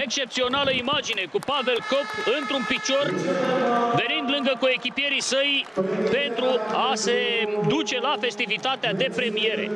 Excepțională imagine cu Pavel Cop într-un picior, venind lângă coechipierii săi pentru a se duce la festivitatea de premiere.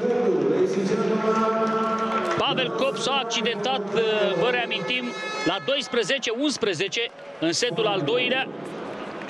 Pavel Cop s-a accidentat, uh, vă reamintim, la 12-11 în setul al doilea,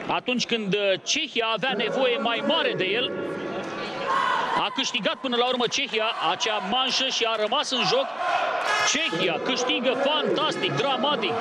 atunci când uh, Cehia avea nevoie mai mare de el, a câștigat până la urmă Cehia acea manșă și a rămas în joc. Cehia câștigă fantastic, dramatic, 14-12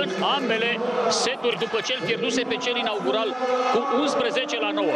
în ambele seturi după ce îl pierduse pe cel inaugural cu 11 la 9.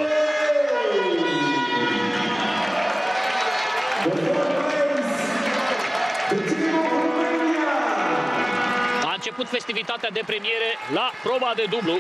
A început festivitatea de premiere la proba de dublu,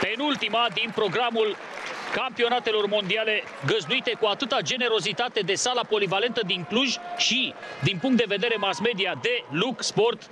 penultima din programul campionatelor mondiale găzduite cu atâta generozitate de sala polivalentă din Cluj și, din punct de vedere mass media, de Lux Sport,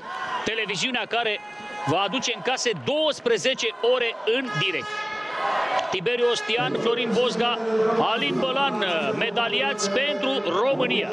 televiziunea care va aduce în case 12 ore în direct. Tiberiu Ostian, Florin Bozga, Alin Bălan, medaliați pentru România.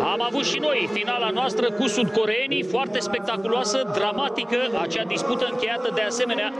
Am avut și noi finala noastră cu sudcoreenii, foarte spectaculoasă, dramatică, acea dispută încheiată de asemenea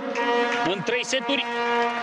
în trei seturi,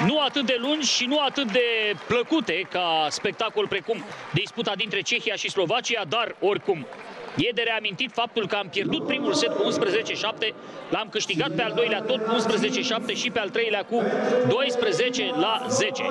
nu atât de lungi și nu atât de plăcute ca spectacol precum disputa dintre Cehia și Slovacia, dar oricum E de reamintit faptul că am pierdut primul set cu 11-7, l-am câștigat pe al doilea tot cu 11-7 și pe al treilea cu 12 la 10.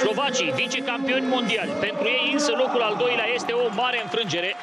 Slovacii, vicecampioni mondiali. Pentru ei însă locul al doilea este o mare înfrângere.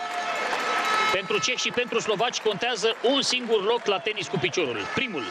Pentru cehi și pentru slovaci contează un singur loc la tenis cu piciorul. Primul.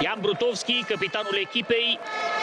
Ian Brutovski, capitanul echipei,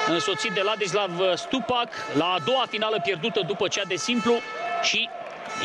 însoțit de Ladislav Stupak, la a doua finală pierdută după cea de simplu și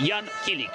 Ian Kilic.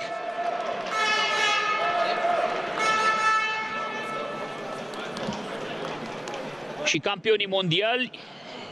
Și campionii mondiali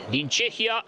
din Cehia,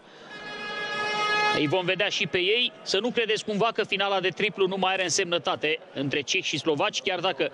îi vom vedea și pe ei. Să nu credeți cumva că finala de triplu nu mai are însemnătate între cehi și slovaci, chiar dacă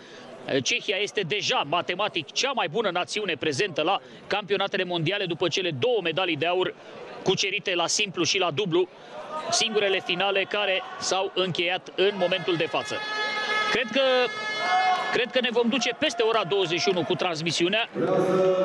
Cehia este deja matematic cea mai bună națiune prezentă la campionatele mondiale după cele două medalii de aur cucerite la simplu și la dublu, singurele finale care s-au încheiat în momentul de față. Cred că Cred că ne vom duce peste ora 21 cu transmisiunea.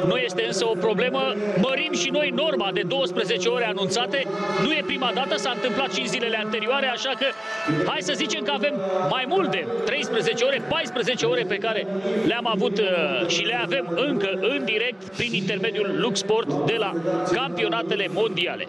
Nu este însă o problemă. Mărim și noi norma de 12 ore anunțate. Nu e prima dată, s-a întâmplat și în zilele anterioare, așa că hai să zicem că avem mai mult de 13 ore, 14 ore pe care le-am avut uh, și le avem încă în direct prin intermediul Luxport de la campionatele mondiale.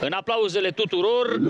În aplauzele tuturor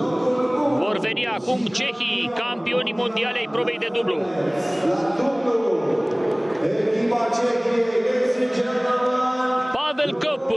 vor veni acum cehii, campionii mondiale ai probei de dublu. Pavel Căp,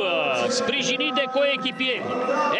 sprijinit de coechipieri.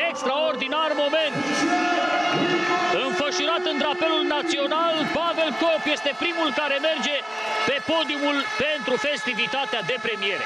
Extraordinar moment. Înfășurat în drapelul național, Pavel Cop este primul care merge pe podiumul pentru festivitatea de premiere.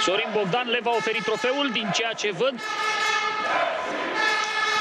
Sorin Bogdan le va oferi trofeul din ceea ce văd.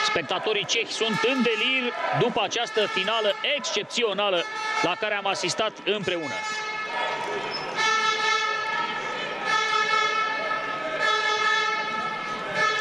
Spectatorii cehi sunt în delir după această finală excepțională la care am asistat împreună.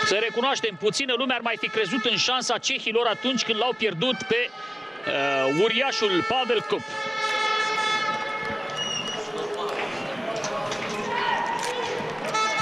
Să recunoaștem, puțină lume ar mai fi crezut în șansa cehilor atunci când l-au pierdut pe uh, uriașul Pavel Cup.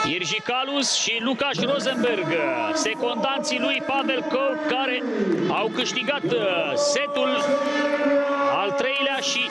Irgi Calus și Lucas Rosenberg, secundanții lui Pavel Kov, care au câștigat uh, setul al treilea și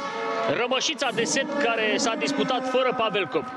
rămășița de set care s-a disputat fără Pavel Kov.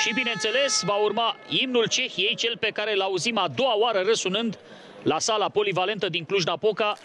Și bineînțeles va urma imnul Cehiei, cel pe care l-auzim a doua oară răsunând la sala polivalentă din Cluj-Napoca,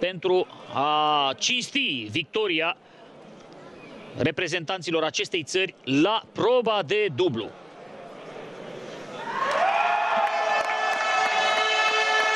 pentru a cinsti victoria reprezentanților acestei țări la proba de dublu.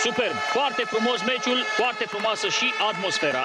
Superb, foarte frumos meciul, foarte frumoasă și atmosfera.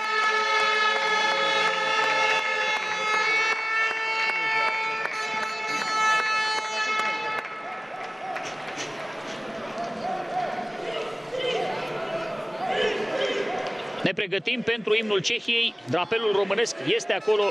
Ne pregătim pentru imnul Cehiei. Drapelul românesc este acolo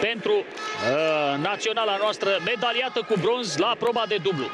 pentru uh, naționala noastră medaliată cu bronz la proba de dublu.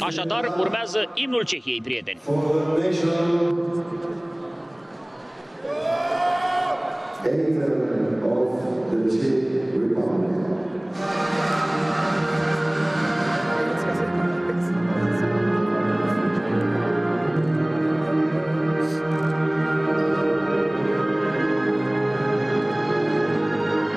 Așadar, urmează imnul Cehiei, prieteni.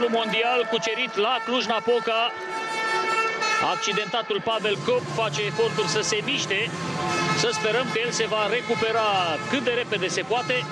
Titlu mondial cucerit la Cluj-Napoca. Accidentatul Pavel Kop face eforturi să se miște. Să sperăm că el se va recupera cât de repede se poate.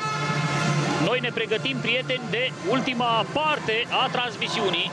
Noi ne pregătim, prieteni, de ultima parte a transmisiunii,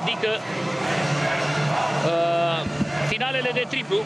adică uh, finalele de triplu.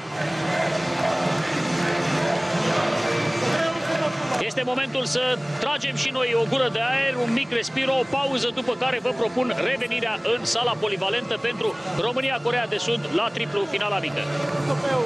Este momentul să tragem și noi o gură de aer, un mic respiro, o pauză, după care vă propun revenirea în sala polivalentă pentru România-Corea de Sud la triplu finala mică. Trofeu.